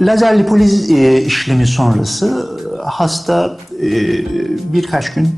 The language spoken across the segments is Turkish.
Lazer lipoliz e, işlemi sonrası e, hasta e, birkaç gün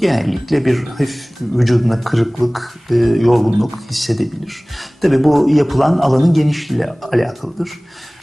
genellikle bir hafif vücudunda kırıklık, yorgunluk hissedebilir. Tabii bu yapılan alanın genişliğiyle alakalıdır.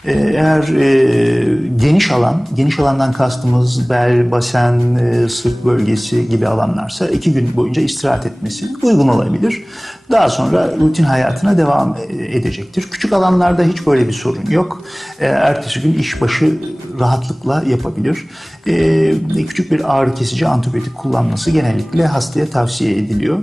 E, Eğer e, geniş alan, geniş alandan kastımız bel, basen, e, sırt bölgesi gibi alanlarsa iki gün boyunca istirahat etmesi uygun olabilir. Daha sonra rutin hayatına devam e, edecektir. Küçük alanlarda hiç böyle bir sorun yok. E, Ertesi gün işbaşı rahatlıkla yapabilir. E, Küçük bir ağrı kesici antibiyotik kullanması genellikle hastaya tavsiye ediliyor.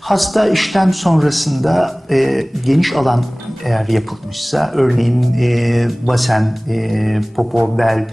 Hasta işlem sonrasında e, geniş alan eğer yapılmışsa, örneğin e, basen, e, popo, bel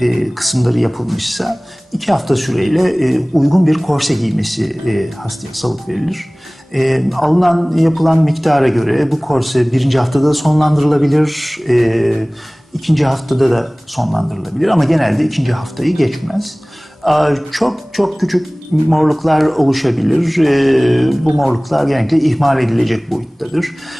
e, kısımları yapılmışsa iki hafta süreyle e, uygun bir korse giymesi e, hastaya salık verilir. E, alınan yapılan miktara göre bu korse birinci haftada sonlandırılabilir, e, ikinci haftada da sonlandırılabilir ama genelde ikinci haftayı geçmez. Aa, Çok çok küçük morluklar oluşabilir. Ee, Bu morluklar genellikle ihmal edilecek boyuttadır.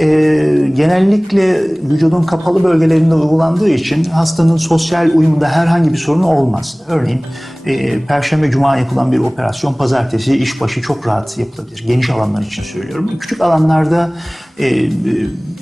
Ee, Genellikle vücudun kapalı bölgelerinde uygulandığı için hastanın sosyal uyumunda herhangi bir sorun olmaz. Örneğin e, Perşembe Cuma yapılan bir operasyon pazartesi işbaşı çok rahat yapılabilir. Geniş alanlar için söylüyorum. Küçük alanlarda e, e,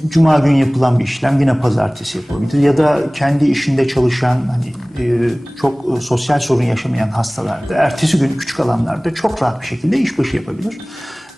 Cuma gün yapılan bir işlem yine pazartesi yapılabilir. Ya da kendi işinde çalışan hani e, çok e, sosyal sorun yaşamayan hastalarda ertesi gün küçük alanlarda çok rahat bir şekilde işbaşı yapabilir.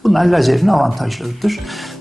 Bunlar lazerin avantajlarıdır.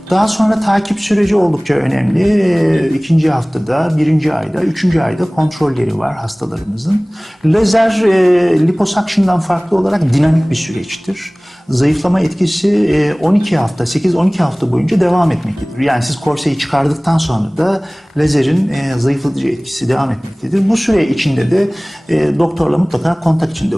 Daha sonra takip süreci oldukça önemli. E, İkinci haftada, birinci ayda, üçüncü ayda kontrolleri var hastalarımızın. Lazer e, liposuction'dan farklı olarak dinamik bir süreçtir. Zayıflama etkisi e, 12 hafta, 8-12 hafta boyunca devam etmektedir. Yani siz korseyi çıkardıktan sonra da lazerin e, zayıflatıcı etkisi devam etmektedir. Bu süre içinde de e, doktorla mutlaka kontak içinde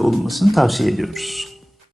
olunmasını tavsiye ediyoruz.